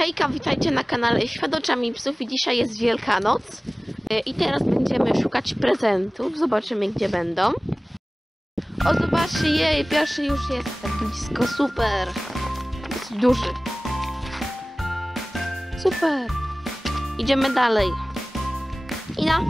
Hejka, witajcie na kanale Świat psów i dzisiaj jest Wielkanoc Y, i teraz będziemy szukać prezentów, zobaczymy gdzie będą. O zobaczcie, jej, pierwszy już jest tak blisko, super, jest duży. Super, idziemy dalej. Ina?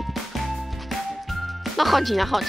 No chodzi, na chodź.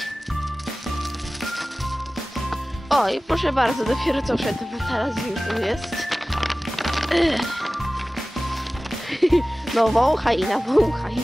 Oj, proszę bardzo, dopiero co szedłem, a teraz już tu jest. No wąchaj, Ina, wąchaj.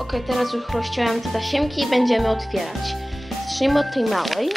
Ok, teraz już rozciąłem te tasiemki i będziemy otwierać. Zacznijmy od tej małej.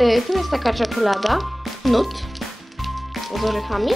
Yy, tu jest taka czekolada, nut z orzechami.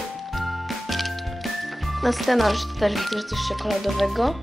Na scenariusz to też widzę, że coś czekoladowego.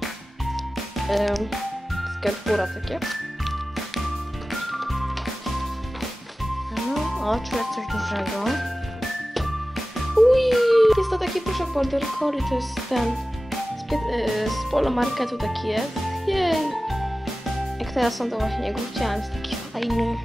Yy, z takie. O, czuję coś dużego. Ui, jest to taki proszę border collie, to jest ten z, pie- y, z polo marketu taki jest. Jej. Jak teraz są to właśnie go chciałam, jest taki fajny.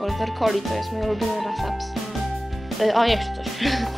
Border collie to jest moja ulubiona rasa psa. Y, o, jeszcze coś.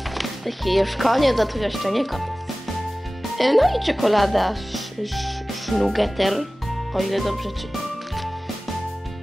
taki już koniec, a tu jeszcze nie koniec. Y, no i czekolada sz, sz, Schnugeter, o ile dobrze czytam.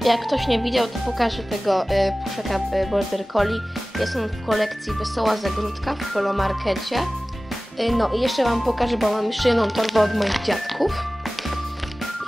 Jak ktoś nie widział, to pokażę tego y, puszeka y, Border Collie. Jest on w kolekcji Wesoła Zagródka w Polomarkecie. Y, no i jeszcze Wam pokażę, bo mam jeszcze jedną torbę od moich dziadków.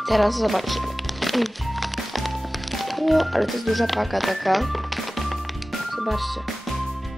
I teraz zobaczymy. Mm. O, ale to jest duża paka taka. Zobaczcie.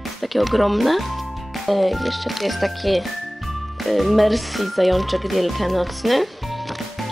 Jest takie ogromne. Y, jeszcze tu jest taki y, Mercy zajączek wielkanocny.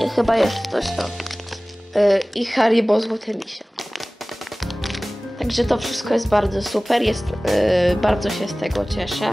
I chyba jeszcze coś to. Y, I Haribo Złote Misia. Także to wszystko jest bardzo super. Jest, y, bardzo się z tego cieszę.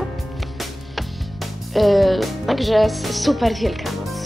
Yy, także super Wielkanoc.